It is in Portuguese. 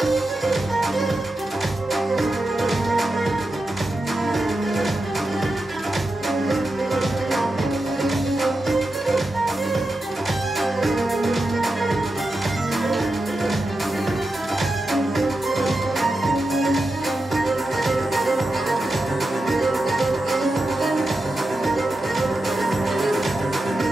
Música